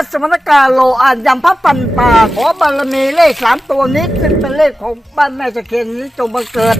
มัสมนกาโลอานยำพระปันตาขอบารมีเลขสามตัวนี้ซึ่งเป็นเลขของบ้านแม่ตะเคียนนี้จงบังเกิด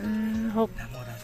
อืมหก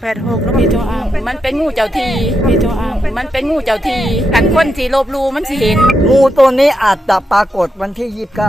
แปดหกแล้วมีตัวอ้างมันเป็นงูเจ้าทีมีตัวอ้างมันเป็นงูเจ้าทีกันคนที่ลบหลูมันสิเห็น งูตัวนี้อาจจะปรากฏวันที่29รา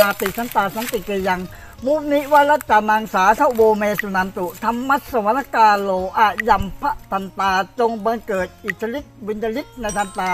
คาติสันตาสันติเกยังมุนิวรัตตมังสาเทโวเมสุนันตุธรรมัสสวรรกาโลอะยัมพะตันตาจงบังเกิดอิจลิตวิญญลิตในทันตา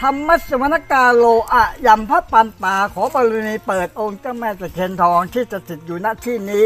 ธรรมสวรรกาโลอะยัมพะปันตาขอบารมีเปิดองค์เจ้าแม่ตะเคียนทองที่จะติดอยู่ณที่นี้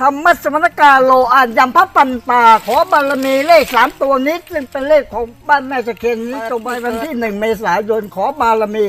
ธรรมสมณกาโลอานยำพระปันตาขอบารมีเลขสามตัวนี้ซึ่งเป็นเลขของบ้านแม่ตะเคียนนี้จงไปวันที่หนึ่งเมษายนขอบารมี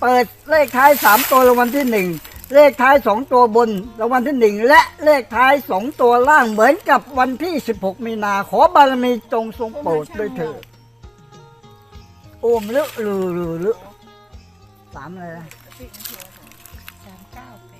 เปิดเลขท้ายสามตัวรางวัลที่หนึ่งเลขท้ายสองตัวบนรางวัลที่หนึ่งและเลขท้ายสองตัวล่างเหมือนกับวันที่ 16 มีนาขอบารมีจงทรงโปรดด้วยเถิด โอมลึลือลือลึสามอะไรนะสามเก้าแป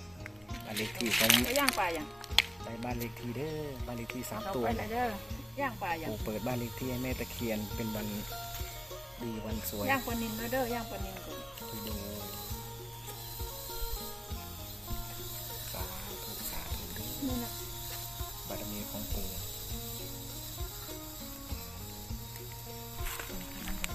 ดบ้านเลขที่ของไปย่างปลาอย่างไปบ้านเลขที่เด้อบ้านเลขที่สามเราตัวไปเลยเด้อย่างปลาอย่าง ปู่เปิดบ้านเลขที่ให้แม่ตะเคียนเป็นวันดีวันสวยย่างปลานินมาเด้อย่างปลานินก่อน ไปดู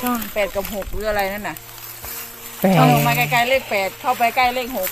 แปดแปดกับหกหรืออะไรนั่นน่ะแปดเข้าลงมาใกล้ๆเลขแปดเข้าไปใกล้เลขหก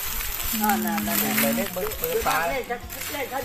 เลยเลขเบอร์เบอร์ฟ้า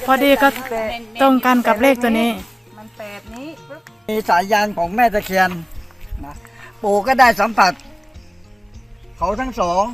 พอดีก็ตรงกันกับเลขตัวนี้ มันแปดนี้ปึ๊บมีสายยานของแม่ตะเคียนนะปู่ก็ได้สัมผัส เขาทั้งสอง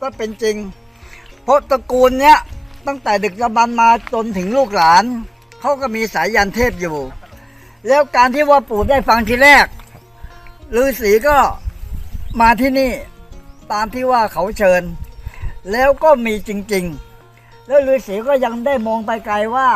ก็เป็นจริง เพราะตระกูลเนี้ยตั้งแต่ดึกดำบรรพ์มาจนถึงลูกหลาน เขาก็มีสายยานเทพอยู่ แล้วการที่ว่าปู่ได้ฟังทีแรก ฤาษีก็มาที่นี่ตามที่ว่าเขาเชิญ แล้วก็มีจริง ๆ แล้วฤาษีก็ยังได้มองไปไกลว่า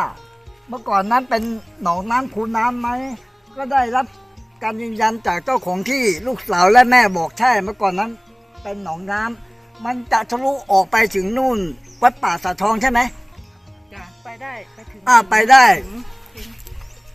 เมื่อก่อนนั้นเป็นหนองน้ำคูน้ำไหมก็ได้รับการยืนยันจากเจ้าของที่ลูกสาวและแม่บอกใช่ เมื่อก่อนนั้นเป็นหนองน้ำมันจะทะลุออกไปถึงนู่น วัดป่าสะทองใช่ไหมจ้ะไปได้ไปถึงอ่าไปได้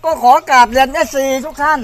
ก็ขอกราบเรียนเอซีทุกท่าน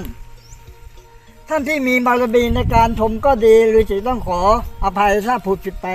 ท่านที่มีบารมีในการชมก็ดีหรือสิต้องขออภัยถ้าพูดผิดไป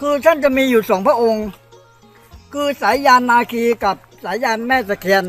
คือท่านจะมีอยู่สองพระองค์ คือสายยานนาคีกับสายยานแม่ตะเคียน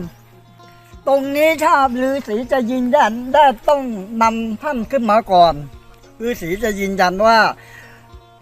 ตรงนี้ถ้าฤาษีจะยืนยันได้ต้องนำท่านขึ้นมาก่อนฤาษีจะยืนยันว่า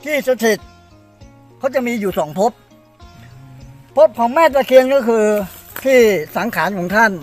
ที่สถิตเขาจะมีอยู่สองภพภพของแม่ตะเคียนก็คือที่สังขารของท่าน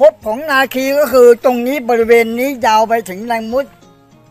ภพของนาคีก็คือตรงนี้บริเวณนี้ยาวไปถึงแรงมุด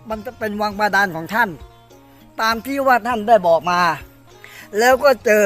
มันจะเป็นวังบาดาลของท่าน ตามที่ว่าท่านได้บอกมา แล้วก็เจอ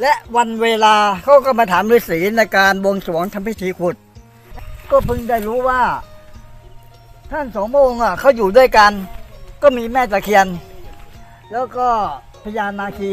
และวันเวลาเขาก็มาถามฤาษีในการบวงสรวงทำพิธีขุด ก็เพิ่งได้รู้ว่า ท่านสององค์อะเขาอยู่ด้วยกัน ก็มีแม่ตะเคียน แล้วก็พญานาคี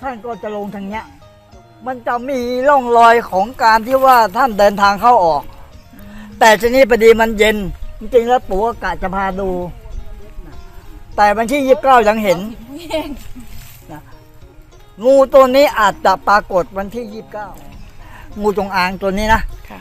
ท่านก็จะลงทางเนี้ย มันจะมีร่องรอยของการที่ว่าท่านเดินทางเข้าออก แต่ทีนี้พอดีมันเย็น จริงๆแล้วปู่ก็กะจะพาดู แต่วันที่ยี่สิบเก้ายังเห็นงูตัวนี้อาจจะปรากฏวันที่ยี่สิบเก้างูจงอางตัวนี้นะค่ะ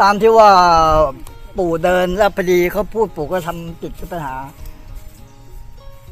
ตามที่ว่าปู่เดินแล้วพอดีเขาพูดปู่ก็ทำจิตปัญหา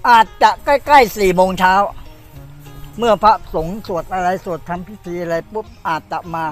อาจจะใกล้ๆสี่โมงเช้า เมื่อพระสงฆ์สวดอะไรสวดทำพิธีอะไรปุ๊บอาจจะมา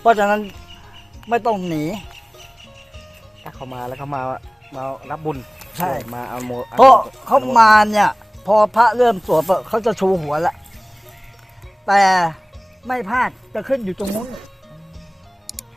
เพราะฉะนั้นไม่ต้องหนี ถ้าเขามาแล้วเขามามารับบุญใช่ มาเอาโมเพราะเขามาเนี่ย พอพระเริ่มสวดปุ๊บเขาจะชูหัวแล้วแต่ไม่พลาดจะขึ้นอยู่ตรงนู้น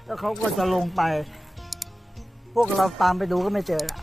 แล้วเขาก็จะลงไป พวกเราตามไปดูก็ไม่เจอละ